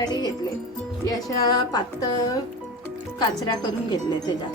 बटाटे घेतले. अशा पातळ काचऱ्या करून घेतल्या त्याच्या.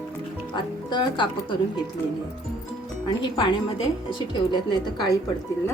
पातळ कापं करून घेतलेली. आहेत आणि ही पाण्यामध्ये अशी ठेवल्यात नाही तर काळी पडतील ना?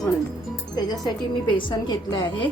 म्हणून. त्याच्यासाठी मी बेसन घेतलं आहे.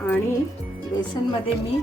आणि बेसनमध्ये मी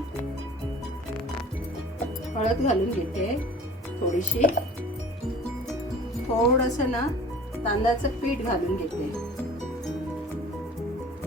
हळद घालून घेते थोडीशी. थोडंसं ना तांदळाचं पीठ घालून घेते.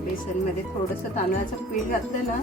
बेसनमध्ये थोडंसं तांदळाचं पीठ घातलं ना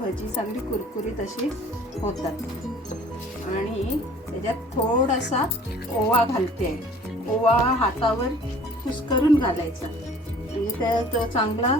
भजी चांगली कुरकुरीत अशी होतात. आणि त्याच्यात थोडासा ओवा घालते. ओवा हातावर कुसकरून घालायचा. म्हणजे त्या तो चांगला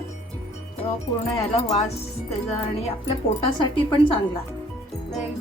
पूर्ण याला वास त्याचा आणि आपल्या पोटासाठी पण चांगला.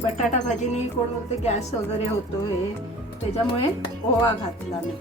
बटाटा भाजीने कोण बोलते गॅस वगैरे होतो हे त्याच्यामुळे ओवा घातला मी.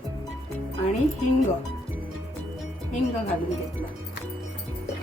आणि हिंग. हिंग घालून घेतला.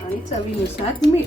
आणि चवीनुसार मीठ.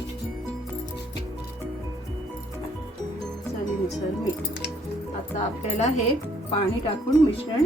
चवीनुसार मीठ. आता आपल्याला हे पाणी टाकून मिश्रण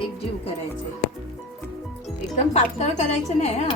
एकजीव करायचं एकदम पातळ करायचं नाही हा.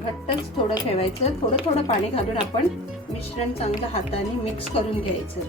घट्टच थोडं ठेवायचं. थोडं थोडं पाणी घालून आपण मिश्रण चांगलं हाताने मिक्स करून घ्यायचं.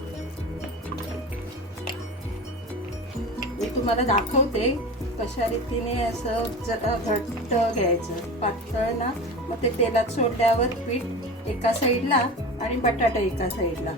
मी तुम्हाला दाखवते. कशा रीतीने असं जरा घट्ट घ्यायचं. पातळ ना मग ते तेलात सोडल्यावर पीठ एका साईडला आणि बटाटा एका साईडला.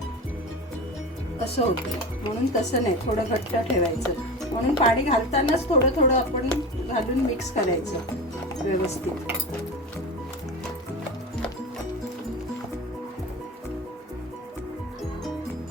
असं होतं. म्हणून तसं नाही थोडं घट्ट ठेवायचं. म्हणून पाणी घालतानाच थोडं थोडं आपण घालून मिक्स करायचं व्यवस्थित.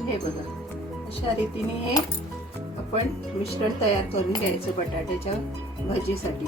हे बघा अशा रीतीने हे आपण मिश्रण तयार करून घ्यायचं बटाट्याच्या भजीसाठी.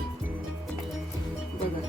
बघा.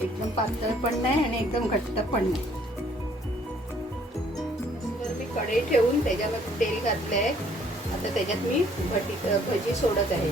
एकदम पातळ पण नाही आणि एकदम घट्ट पण नाही. तर मी कढई ठेवून त्याच्यामध्ये तेल घातलं आहे आता त्याच्यात मी भटी भजी सोडत आहे.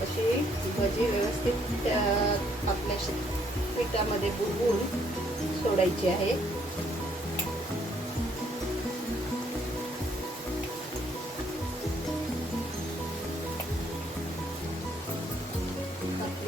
अशी भजी व्यवस्थित त्या आपल्या पिठामध्ये बुडवून सोडायची आहे.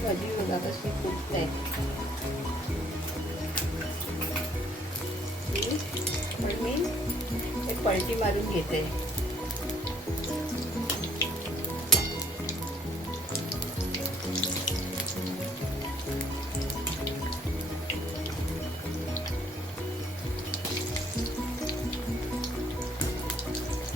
आपली भाजी बघा कशी फुटते पण मी एक पलटी मारून घेते.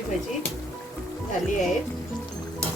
आपली भजी झाली आहे.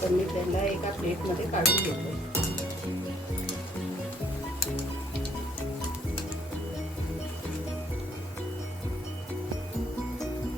तर मी त्यांना एका प्लेटमध्ये काढून घेते.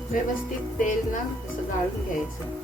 व्यवस्थित तेल ना असं गाळून घ्यायचं.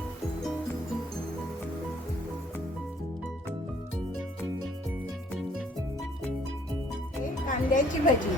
कांद्याची भजी.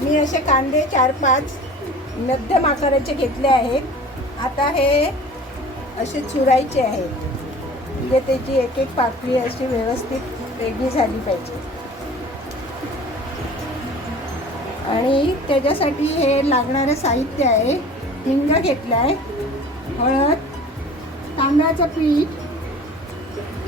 मी असे कांदे चार पाच मध्यम आकाराचे घेतले आहेत. आता हे असे चुरायचे आहेत. म्हणजे त्याची एक एक पाकळी अशी व्यवस्थित वेगळी झाली पाहिजे. आणि त्याच्यासाठी हे लागणारं साहित्य आहे. हिंग घेतलं आहे हळद तांदळाचं पीठ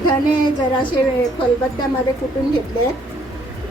धने जरासे खलबत्त्यामध्ये कुटून घेतले.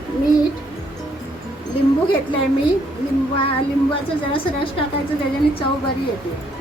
मीठ लिंबू घेतलं आहे मी. लिंबा लिंबाचं जरासं रस टाकायचं त्याच्याने चव बरी येते.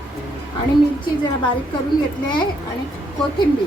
आणि मिरची जरा बारीक करून घेतली आहे आणि कोथिंबीर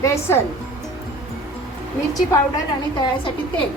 बेसन मिरची पावडर आणि तळ्यासाठी तेल.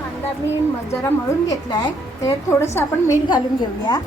कांदा मी म- जरा मळून घेतला आहे. ते थोडंसं आपण मीठ घालून घेऊया.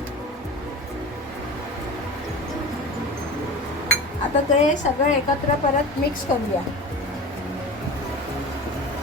आता ते सगळं एकत्र परत मिक्स करूया.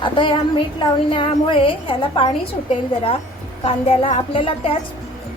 आता या मीठ लावण्यामुळे ह्याला पाणी सुटेल जरा. कांद्याला आपल्याला त्याच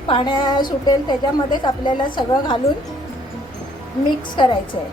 पाण्या सुटेल त्याच्यामध्येच आपल्याला सगळं घालून मिक्स करायचं आहे.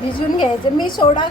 भिजून घ्यायचं. मी सोडा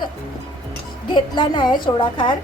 घेतला नाही सोडा खार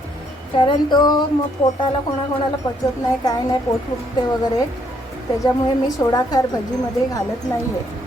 कारण तो मग पोटाला कोणाकोणाला पचत नाही काय नाही पोट फुटते वगैरे. त्याच्यामुळे मी सोडा खार भजीमध्ये घालत नाही आहे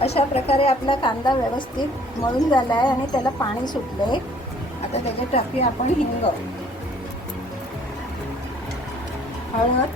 अशा प्रकारे आपला कांदा व्यवस्थित मळून झाला आहे आणि त्याला पाणी सुटलं आहे आता त्याच्या टाकी आपण हिंग हळद.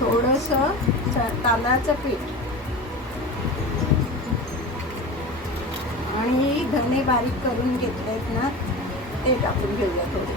थोडंसं तांदळाचं पीठ. आणि धने बारीक करून घेतलेत ना ते टाकून घेऊया थोडे.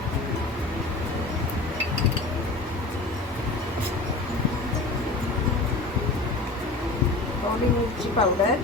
थोडी मिरची पावडर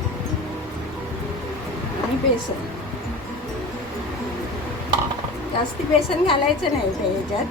आणि बेसन. जास्ती बेसन घालायचं नाही त्या ह्याच्यात.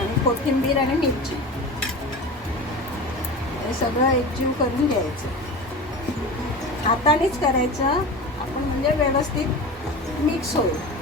आणि कोथिंबीर आणि मिरची. हे सगळं एकजीव करून घ्यायचं. हातानेच करायचं. आपण म्हणजे व्यवस्थित मिक्स होईल.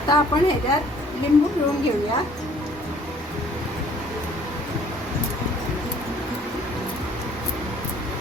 आता आपण ह्याच्यात लिंबू पिळून घेऊया.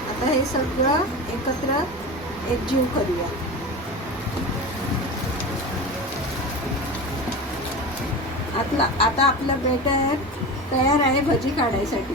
आता हे सगळं एकत्र एकजीव करूया. आतला आता आपलं बेटर तयार आहे भजी काढायसाठी.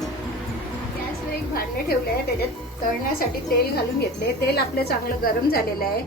गॅसवर एक भांडे ठेवले आहे त्याच्यात तळण्यासाठी तेल घालून घेतले तेल आपलं चांगलं गरम झालेलं आहे.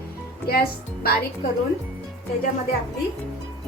गॅस बारीक करून त्याच्यामध्ये आपली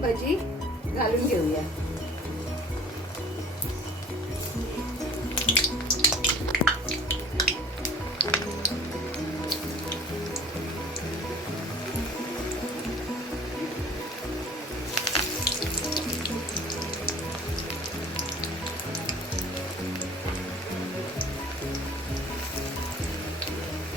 भजी घालून घेऊया.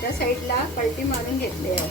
त्या साईडला पलटी मारून घेतली आहे.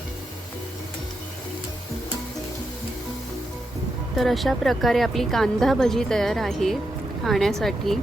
तर अशा प्रकारे आपली कांदा भजी तयार आहे खाण्यासाठी.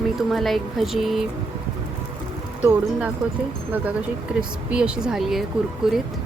मी तुम्हाला एक भजी तोडून दाखवते. बघा कशी क्रिस्पी अशी झाली आहे कुरकुरीत.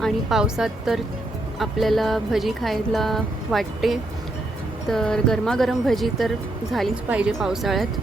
आणि पावसात तर आपल्याला भजी खायला वाटते. तर गरमागरम भजी तर झालीच पाहिजे पावसाळ्यात.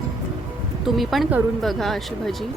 तुम्ही पण करून बघा अशी भजी.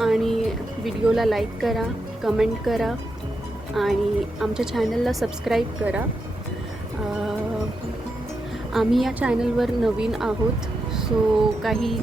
आणि व्हिडिओला लाईक करा कमेंट करा आणि आमच्या चॅनलला सबस्क्राईब करा. आम्ही या चॅनलवर नवीन आहोत सो काही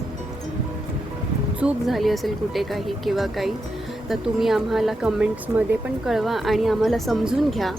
चूक झाली असेल कुठे काही किंवा काही तर तुम्ही आम्हाला कमेंट्समध्ये पण कळवा आणि आम्हाला समजून घ्या.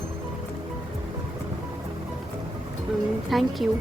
थँक्यू